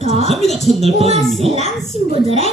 지금부터 갑니다. 첫날 꼬마 밤입니다. 신랑 신부들의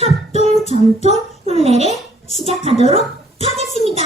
합동 전통 흉내를 시작하도록 하겠습니다.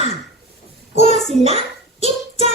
꼬마 신랑 입장!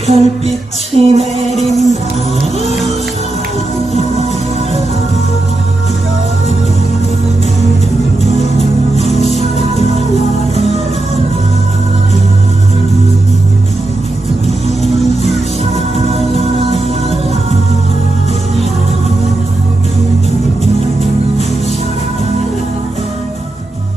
별빛이 내린다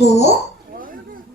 잘생기고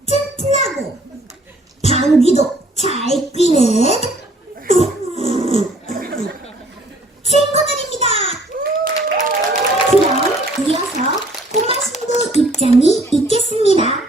튼튼하고 방귀도 잘 뀌는 친구들입니다. 그럼 이어서 꼬마 신부 입장이 있겠습니다.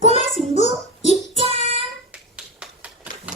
꼬마 신부 입장.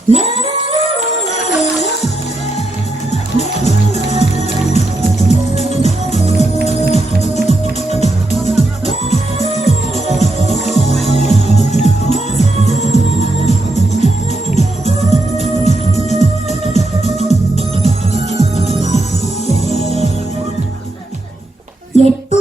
라라라라라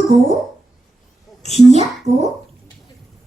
예쁘고 귀엽고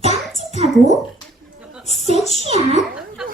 깜찍하고 섹시한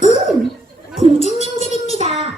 음 공주님들입니다.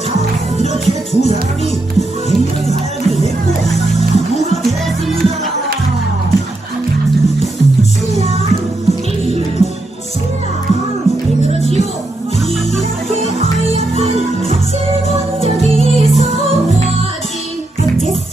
자 이렇게 두 사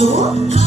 어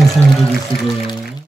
같이 박수 한번 주시고요.